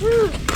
Woo.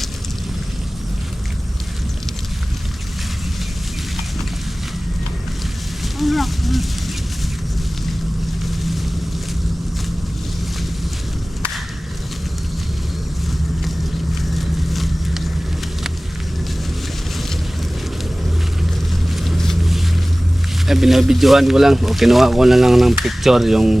Eh, binabidyohan ko lang. O kinuha ko na lang ng picture yung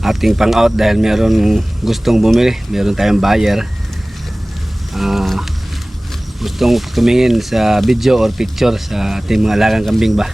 ating pang out dahil meron gustong bumili. Meron tayong buyer. Ah, gustong tumingin sa video or picture sa ating mga lagang kambing ba?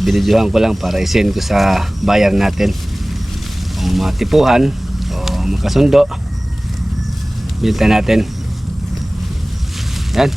Binidyohan ko lang para isend ko sa buyer natin. Kung matipuhan o makasundo binta natin. Yan.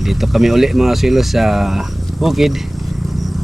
Andito kami uli mga silo sa bukid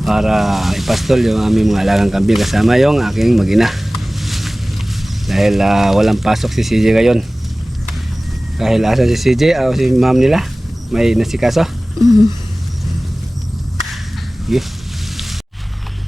para ipastol yung aming mga alagang kambing kasama yung aking magina. Dahil ah, walang pasok si CJ ngayon. Dahil asa si CJ o si ma'am nila may nasikaso. Sige.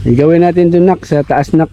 Igawin natin dun nak sa taas nak.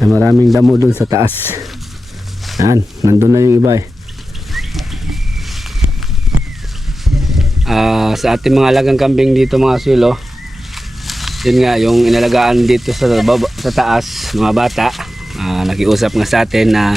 May maraming damo dun sa taas. Yan nandun na yung iba eh. Ah, sa ating mga alagang kambing dito mga sulo yun nga yung inalagaan dito sa baba, sa taas mga bata ah, nakiusap nga sa atin na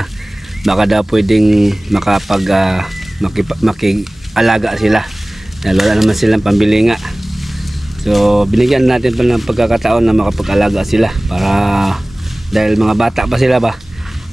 baka daw pwedeng makapag ah, makip- makig-alaga sila. Dahil wala naman silang pambili nga. So binigyan natin pa ng pagkakataon na makapag-alaga sila para dahil mga bata pa sila ba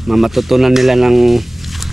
ma- matutunan nila ng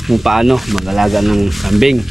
kung paano mag-alaga ng kambing.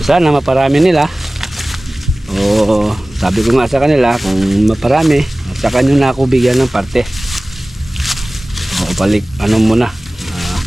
So, sana maparami nila. Oo, sabi ko nga sa kanila kung maparami, sa kanyo na ako bigyan ng parte. Oo, balik ano muna. Ah,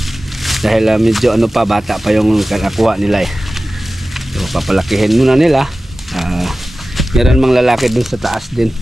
dahil ah, medyo ano pa bata pa yung kanakuha nila eh. So papalakihin muna nila. Ah, meron mang lalaki dun sa taas din.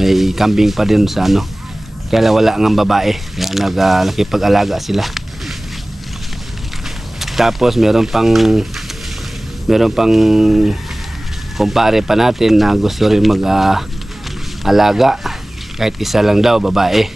May kambing pa din sa ano. Kaya wala nga babae. Kaya nag, ah, nakipag-alaga sila. Tapos meron pang meron pang kumpare pa natin na gusto rin mag ah, alaga kahit isa lang daw babae.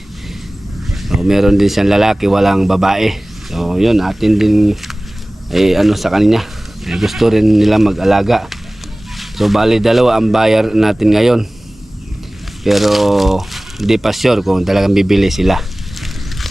So, meron din siyang lalaki walang babae. So yun atin din ay ano sa kanya. Ay gusto rin nila mag alaga so bali dalawa ang buyer natin ngayon. Pero hindi pa sure kung talagang bibili sila.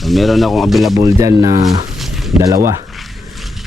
So meron akong available dyan na dalawa.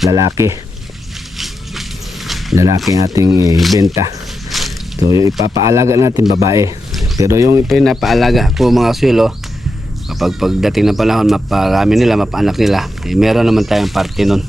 Lalaki. Lalaki ating eh, benta. So yung ipapaalaga natin babae pero yung pinapaalaga ko mga swilo kapag pagdating ng panahon maparami nila mapaanak nila eh, meron naman tayong parte nun.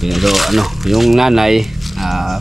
Pero ano yung nanay ah,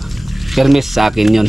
permis sa akin yun.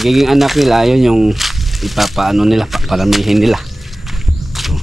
Magiging anak nila yun yung ipapaano nila paparamihin nila. So,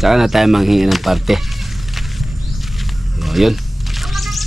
saka na tayo manghingi ng parte. So yun.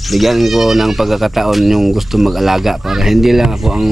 Bigyan ko ng pagkakataon yung gusto mag-alaga para hindi lang ako ang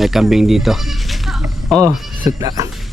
may kambing dito. Oh sata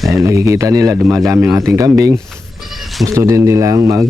dahil nakikita nila dumadami ang ating kambing. Gusto din nilang mag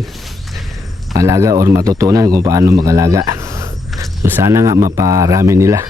alaga or matutunan kung paano mag-alaga. So sana nga maparami nila.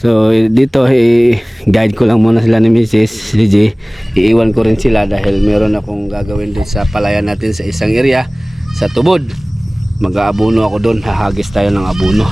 So eh, dito eh, guide ko lang muna sila ni Mrs. DJ iiwan ko rin sila dahil meron akong gagawin doon sa palayan natin sa isang area sa tubod. Mag-aabuno ako doon hahagis tayo ng abuno.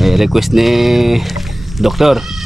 Eh, request ni doktor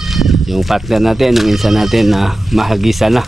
yung partner natin yung insan natin na mahagisa na.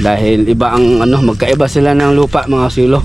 Dahil iba ang ano magkaiba sila ng lupa mga silo.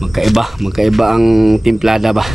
Magkaiba magkaiba ang timplada ba?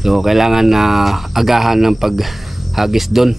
So kailangan na agahan ng paghagis doon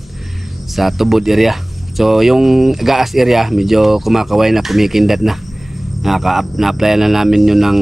sa tubod area. So yung gaas area medyo kumakaway na kumikindat na. Naka, na-apply na namin yun ng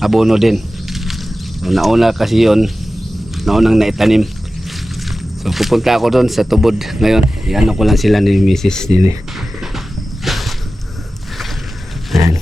abono din. So, nauna kasi yun. Naunang naitanim so pupunta ako doon sa tubod ngayon iano ko lang sila ni Mrs. eh Ayan.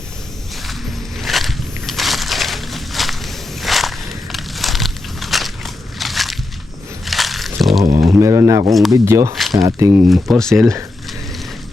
so meron na akong video sa ating for sale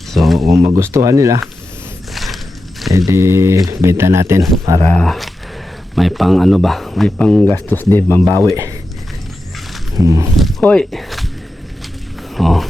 so kung magustuhan nila edi benta natin para may pang ano ba may pang gastos din mambawi hmm. hoy oh.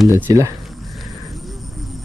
Andun sila.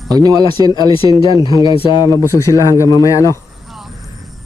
Huwag niyong alisin, alisin dyan hanggang sa mabusog sila hanggang mamaya no.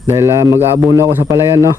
Dahil ah, mag-aabono ako sa palayan no.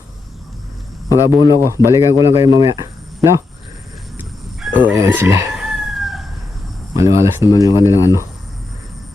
Mag-aabono ako. Balikan ko lang kayo mamaya. No? Oo, oh, ayan sila. Maliwalas naman yung kanilang ano.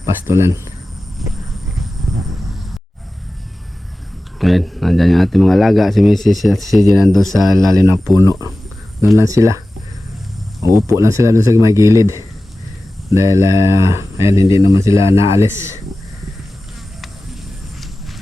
Pastulan. Ayan, nandyan yung ating mga alaga. Si Mrs. at si nandun sa lalim ng puno. Doon lang sila. Uupo lang sila doon sa may gilid. Dahil ah, ayan, hindi naman sila naalis.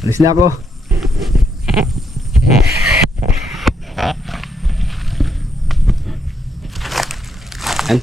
Alis na ako. Ayan.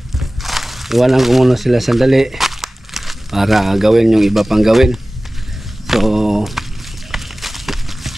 Iwanan ko muna sila sandali para gawin yung iba pang gawin. So,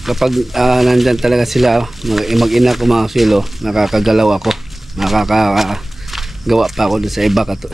kapag ah, nandyan talaga sila, mag- mag-ina ko mga silo, nakakagalaw ako. Nakakagawa pa ako dun sa iba. Kato.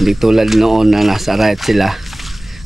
Hindi tulad noon na nasa riot sila.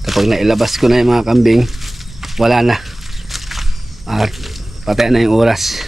Kapag nailabas ko na yung mga kambing, wala na. At patay na yung oras.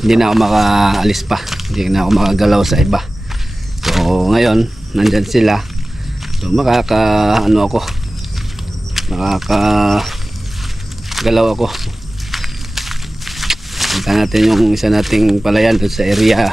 Hindi na ako makaalis pa. Hindi na ako makagalaw sa iba. So ngayon, nandyan sila. So makaka ano ako. Makaka galaw ako. Punta natin yung isa nating palayan doon sa area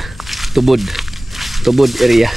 Tubod. Tubod area.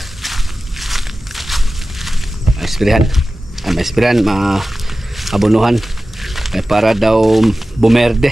Maespirihan. Ah, maespirihan, ma abunuhan. Eh, para daw bumerde.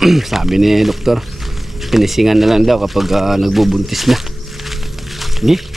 Sabi ni doktor, pinisingan na lang daw kapag ah, nagbubuntis na. Hindi.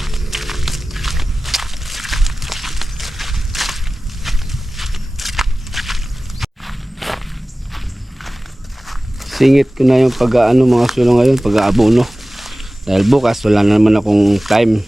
Singit ko na yung pag-ano mga sulo ngayon, pag-aabono. Dahil bukas wala na naman akong time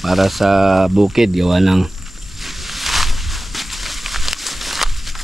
para sa bukid. Gawa ng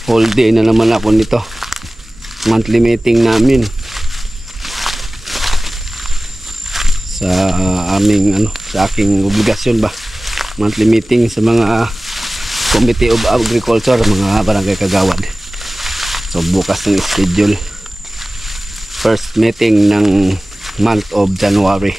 whole day na naman ako nito. Monthly meeting namin. Sa ah, aming ano, sa aking obligasyon ba. Monthly meeting sa mga ah, Committee of Agriculture, mga barangay kagawad. So bukas ng schedule first meeting ng month of January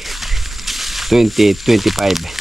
2025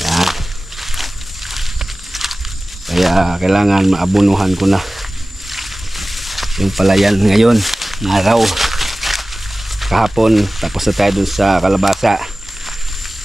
yan. Kaya kailangan maabunuhan ko na yung palayan ngayon na araw. Kahapon tapos na tayo dun sa kalabasa.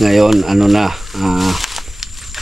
Ngayon ano na ah,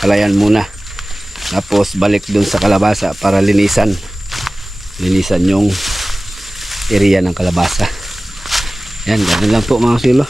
palayan muna. Tapos balik dun sa kalabasa para linisan. Linisan yung area ng kalabasa. Yan, ganun lang po mga silo.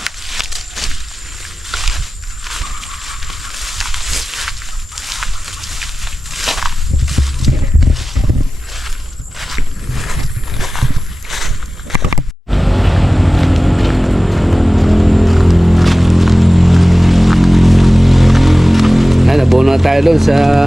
Nabuno na tayo sa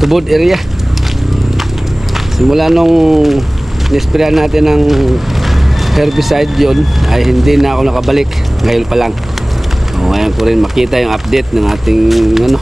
Tubod area. Simula nung nisprayan natin ng herbicide yun ay hindi na ako nakabalik. Ngayon pa lang. O, ngayon ko rin makita yung update ng ating ano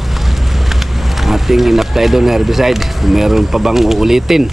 ating in-apply doon herbicide. Kung meron pa bang uulitin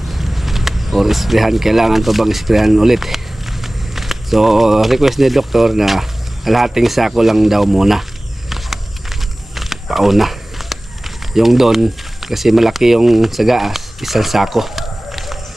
or isprayan kailangan pa bang isprayan ulit. So request ni doktor na kalahating sako lang daw muna. Pauna. Yung doon kasi malaki yung sagaas isang sako.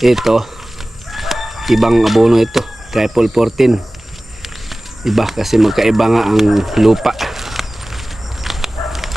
Ito ibang abono ito triple 14 iba kasi magkaiba nga ang lupa.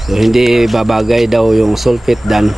So hindi babagay daw yung sulfate dan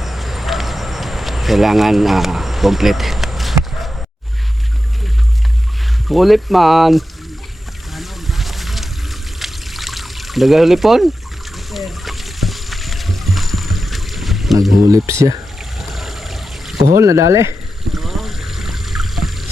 kailangan ah, complete. Ulip man. Nagalipon naghulip siya. Kuhol na dali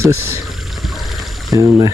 sus yan na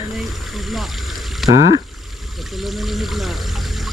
ha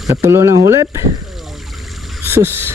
katulo ng hulip sus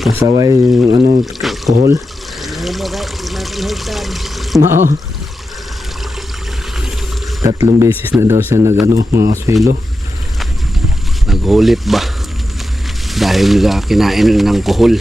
kasaway yung ano kuhol Mao. Tatlong beses na daw siya nag ano, mga swelo. Naghulit ba? Dahil uh, kinain ng kuhol.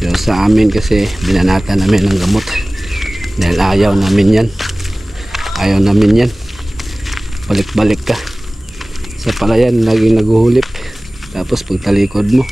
Pero sa amin kasi binanata namin ng gamot. Dahil ayaw namin yan. Ayaw namin yan. Balik-balik ka. Sa palayan, laging naguhulip. Tapos pag talikod mo,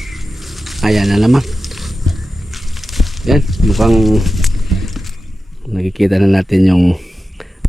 ayan na naman. Yan, mukhang nakikita na natin yung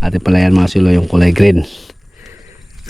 ating palayan mga silo, yung kulay green.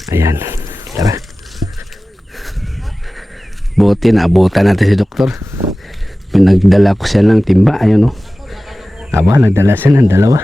Ayan, tara. Buti na abutan natin si doktor. Pinagdala ko siya ng timba, ayun o. Aba, nagdala siya ng dalawa.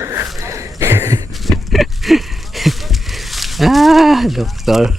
ah, doktor.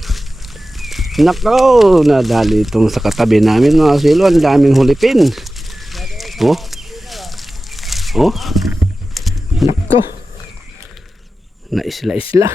Nako, nadali itong sa katabi namin mga silo. Ang daming hulipin. Oh. Oh. Nako. Naisla-isla.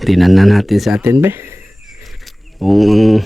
Tinan na natin sa atin, be. Kung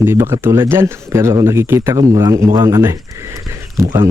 hindi ba katulad dyan. Pero nakikita ko mukhang, mukhang ano eh. Mukhang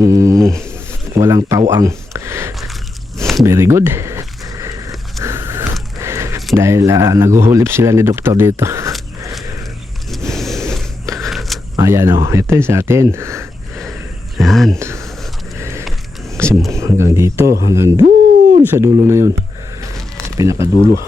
walang tawang. Very good. Dahil ah, naguhulip sila ni doktor dito. Ayan o. ito yung sa atin. Yan. Kasi hanggang dito. Hanggang doon sa dulo na yun. Pinakadulo.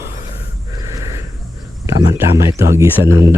Tama-tama ito. Hagisan ng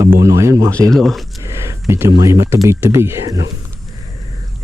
abono ngayon mga silo. oh. Medyo may matubig-tubig. Ano.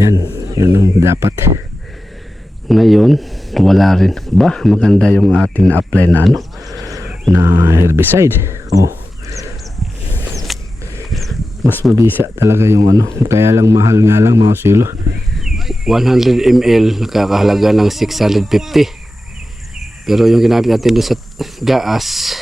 Yan. Yun ang dapat. Ngayon, wala rin. Ba, maganda yung ating na-apply na ano na herbicide. Oh. Mas mabisa talaga yung ano. Kaya lang mahal nga lang mga silo. 100 ml nakakahalaga ng 650. Pero yung ginamit natin doon sa gas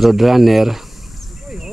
Roadrunner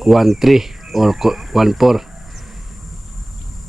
1.3 or 1.4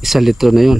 isang litro na yun.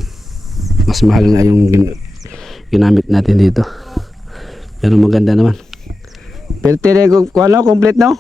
Mas mahal nga yung gin- ginamit natin dito. Pero maganda naman. Pero tine ko ano complete no?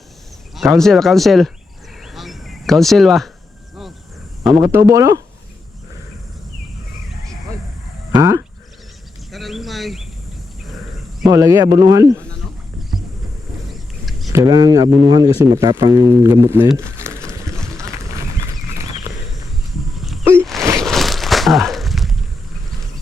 Council council. Council ba? Ah makatubo no? Ha? Mo lagi abunuhan. Kailangan abunuhan kasi matapang yung gamot na yun ah.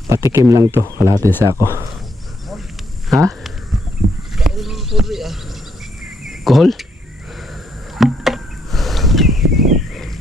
Patikim lang to. Kalahating sako ha? Kuhol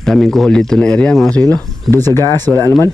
daming kuhol dito na area mga silo doon sa gaas wala naman.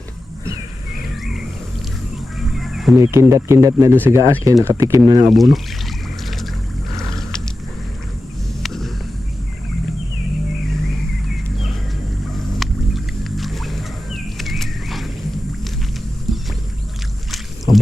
May kindat kindat na doon sa gaas kaya nakatikim na ng abono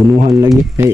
abunuhan lagi ay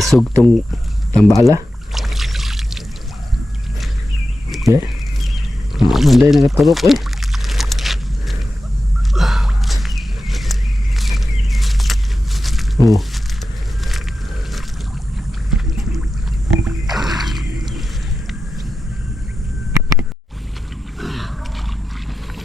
isog tong tambala eh ah, manday nakatulok eh oh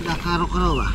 Nakaro-karo ba?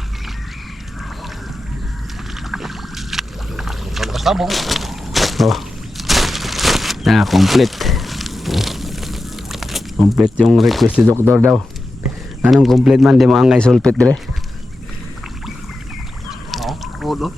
Oh. Na, complete. Complete yung request ni doktor daw. Anong complete man, di mo angay sulpit dire? Oo. Odo.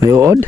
May uod?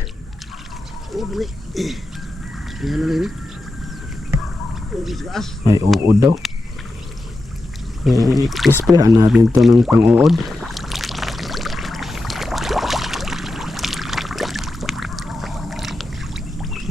Gas. May uod daw. Eh, isprayan natin to ng pang-uod.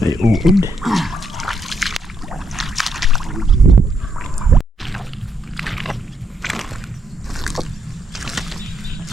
May uod.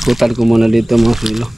Putan ko muna dito mga silo.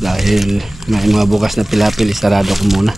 Dahil may mga bukas na pilapil, isarado ko muna.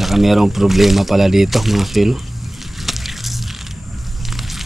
Saka merong problema pala dito mga silo.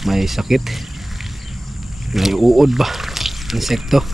May sakit. May uod ba? Insekto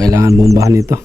kailangan bombahan ito.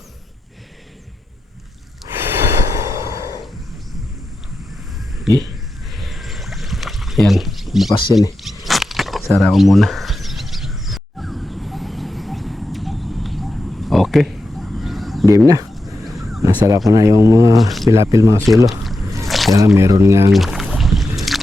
Eh? Yan. Bukas yan eh. Sara ko muna. Okay. Game na. Nasara ko na yung mga pilapil mga silo kaya meron ngang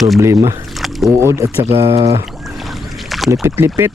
problema. Uod at saka lipit-lipit.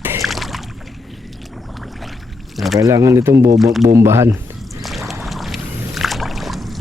Kaya kailangan itong bom- bombahan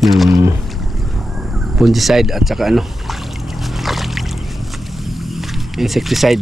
ng fungicide at saka ano insecticide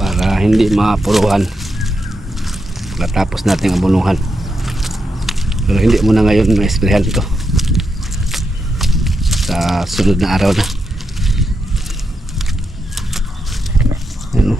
para hindi mapuruhan. Pagkatapos nating abunuhan pero hindi mo na ngayon ma-sprayhan ito. Sa sunod na araw na. Ano?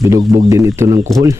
Binugbog din ito ng kuhol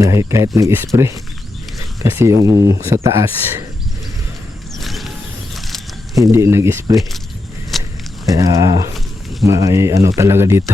dahil kahit nag-spray. Kasi yung sa taas hindi nag-spray. Kaya may ano talaga dito.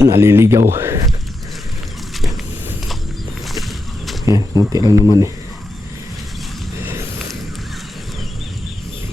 Naliligaw. Eh, munti lang naman eh.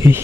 Eh.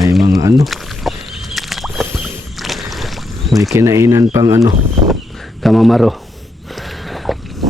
may mga ano may kinainan pang ano kamamaro.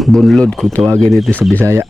Bunlod kung tawagin ito sa Bisaya.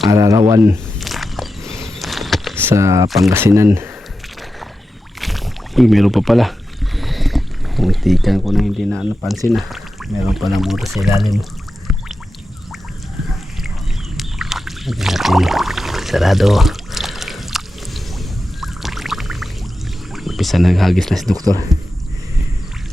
Ararawan sa Pangasinan. Uy, meron pa pala. Muntikan ko na hindi na ano pansin ah. Meron pa na muna sa ilalim. Natin sarado umpisa naghagis na si doktor.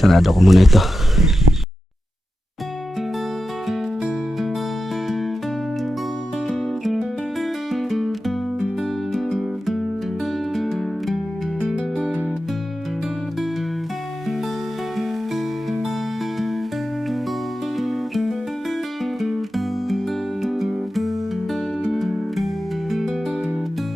Sarado ko muna ito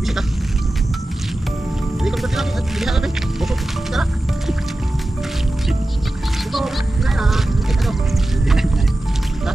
bisita. Hindi kumpet namin, hindi na namin. Bukod. Tara. Ito, kaya na. Ano? Ha?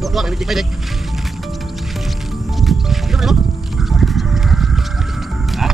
Dua, dua. ba? May pwede. Ano yun? Ha?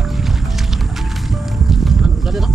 Ano, dali na.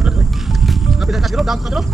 Dali, oy. Lapit na sa giro, down sa giro.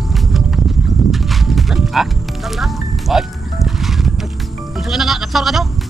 Ha? Down. What? Isuin na nga, nagsar ka daw.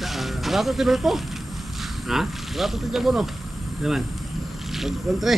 Rato tinul ko. Ha? Rato tinul mo no. Naman. Magkontre.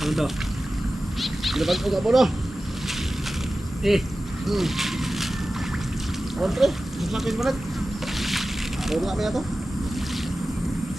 Ano to? Ilabag ko nga mo no. Eh. Hmm. Kontre. Sasakit mo lang. Puro nga ba ito?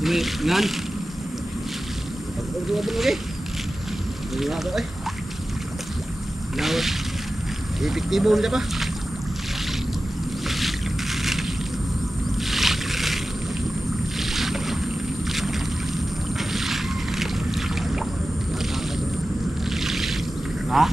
Sige, ngan. Pag-uwi mo lagi. Nga ito eh. Lawat. Epektibo nila ba? Ha?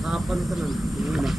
Kapan ito lang. Tingnan mo.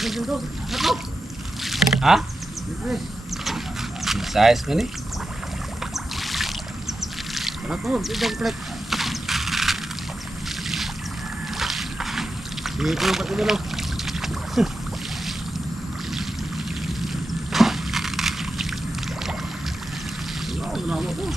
Ha? Size mo ni? Ako, bidang plate. Dito lang pati mo Ano mo po?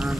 Ah.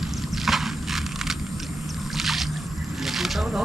Nakita ko no?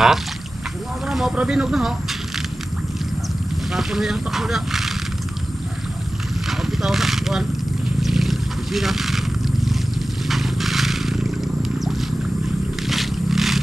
Ha? Kung ako na mo, prabinog na ho. Kako na yung na. Ako kita ko sa kuwan. Isina.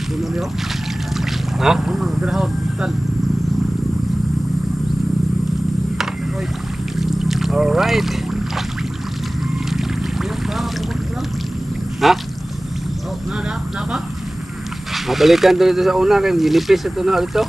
Puno niyo? Ha? Puno, birahon. Oy, Alright. Ha? Oh, na, na, na ba? Mabalikan to dito sa una kay ginipis ito na dito.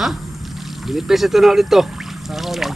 Ha? Ginipis ito na dito. Sa ako lang.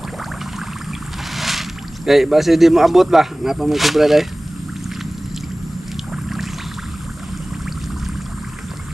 Kay base di mo abot ba? Nga pa may kubra dai.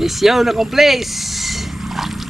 Misyon na complete.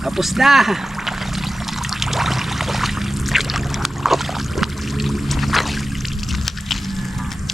Tapos na.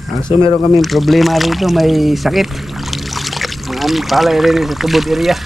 Ah, so meron kaming problema rito, may sakit. Ang aming palay rin sa tubod area.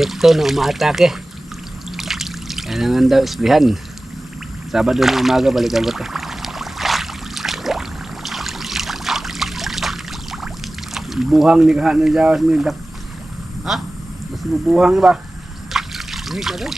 Insekto na umaatake. Kailangan daw isplihan. Sabado na umaga balikan ko to. Buhang ni kahan ng jawas ni dak. Ha? Mas bubuhang ba? Hindi ka daw.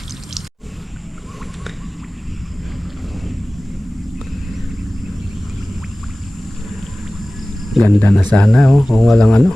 Ganda na sana oh, kung walang ano.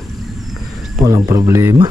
Walang problema.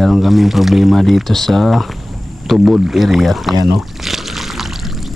Meron kaming problema dito sa tubod area. Ayan oh.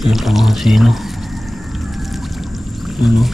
Yan mga sino. ano,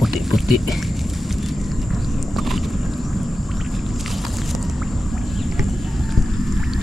puti-puti.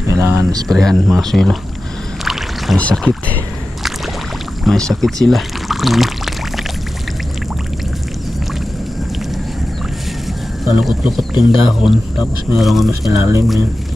Kailangan sprayan mga silo. May sakit. May sakit sila. Ano. Kalukot-lukot yung dahon tapos mayroong ano sa ilalim yun.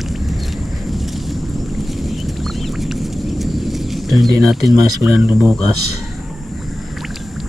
Ito hindi natin ma-sprayan ito bukas.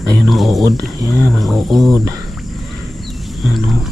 Ayun ang uod. Yan, may uod. Ano.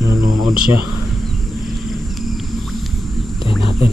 Nanonood siya. Tayo natin.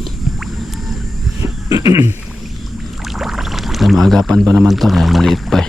na maagapan pa naman to kaya maliit pa eh.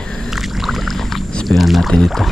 Spiran natin ito.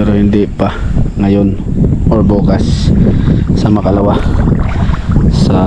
Pero hindi pa ngayon or bukas sa makalawa sa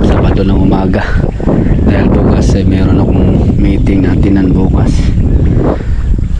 Sabado ng umaga. Dahil bukas eh, meron akong meeting natin bukas.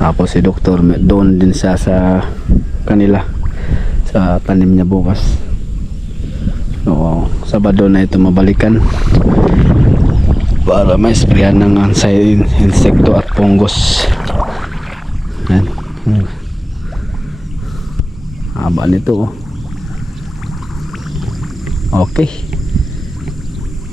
Tapos si doktor doon din siya sa kanila sa tanim niya bukas. So Sabado na ito mabalikan para may sprayan ng anti insekto at fungus yan Hmm. Haba nito oh. okay.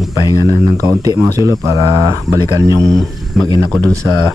Magpahinga na ng kaunti mga sulo para balikan yung mag-ina ko dun sa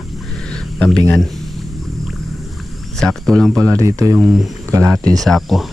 kambingan. Sakto lang pala dito yung kalahating sako.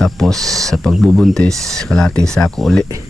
Tapos sa pagbubuntis kalahating sako uli